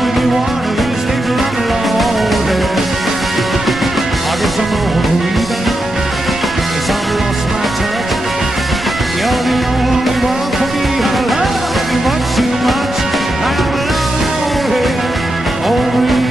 when you one of these days when I'm lonely. I guess I'm overeating. Guess I've lost my touch. You're the only one for me. I love you much too much. I'm lonely over you.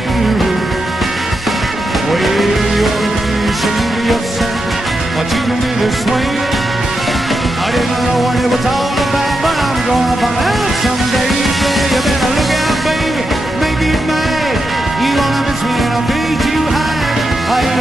You me this way.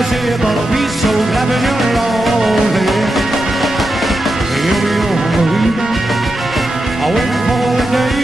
Say but I'll be so glad when you're lonely. You'll be over even. I wait for the day.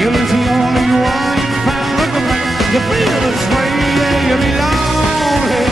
You're the only one you found. Look at me. You feel this way. Yeah, you'll be lonely.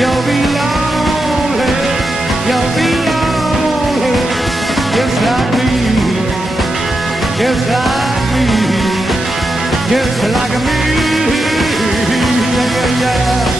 You'll be lonely. You'll be lonely. Just like me. Just like me. Just like me. Yeah, yeah, yeah.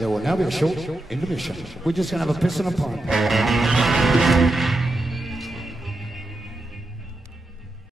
There will now be a short intermission. We're just gonna have a piss and a pump.